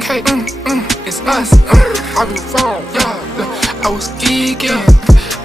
okay, mm, mm, it's us. Mm, I be wrong, yeah. I was geeking,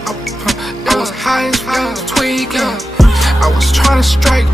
I, uh, I was high as was tweaking. I was trying to strike,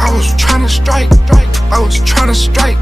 I was trying to strike, I was trying to strike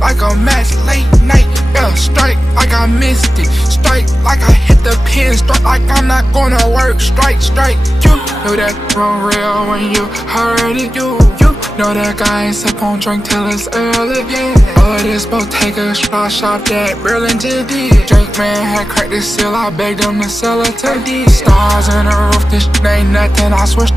like a match late night. Yeah, strike like I missed it, strike like I hit the pin, strike like I'm not gonna work. Strike, strike. You know that wrong real when you heard it. You, you know that guy ain't sip on drink till it's early. Yeah. All this Bottega shot shop that Burlington did. Drake man had cracked the seal, I begged him to sell it to me. Stars in the roof, this ain't nothing. I switched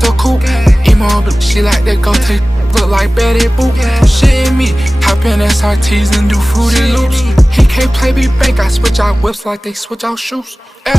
the coupe. Emo, but she like to go take look like Betty Boop. Shit me, hop in SRTs and do fruity loops. He can't play me bank, I switch out whips like they switch out shoes. Yeah,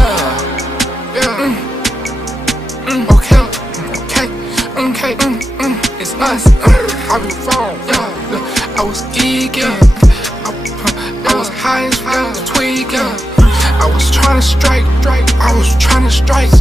yeah. Mm. Us. I be wrong, yeah. I was geeking, I, I was high as was tweaking. I was trying to strike, I was trying to strike,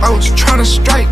I was trying to strike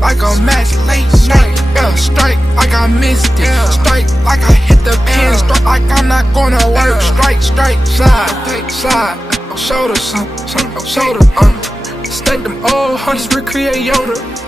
like a match late night. Yeah, strike like I missed it. Strike like I hit the pin. Strike like I'm not gonna work. Strike, strike, slide, take slide. Shoulder, some, some, shoulder. Um, stake them all hunters, recreate Yoda.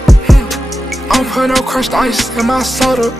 Don't put no crushed ice in my soda.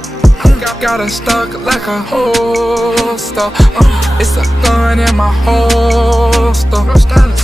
Got, got stuck like a holster. Uh, it's a gun in my holster.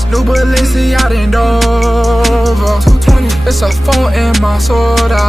New Balenciaga in Dover. It's a phone in my soda.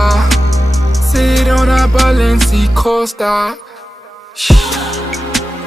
Sit on a Balenci Costa.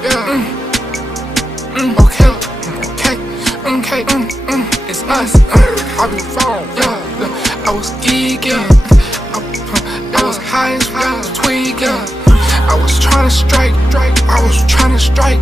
Yeah. Mm. Mm. Okay. Okay. Okay. Mm. Mm. It's us. Mm. I be wrong. Yeah. I was geeking. I, I high as tweaking. I was trying to strike. I was trying to strike.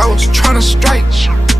I was trying to strike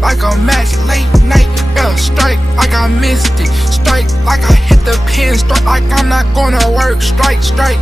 like a match late night. Yeah, strike like I missed it. Strike like I hit the pin. Strike like I'm not gonna work. Strike, strike.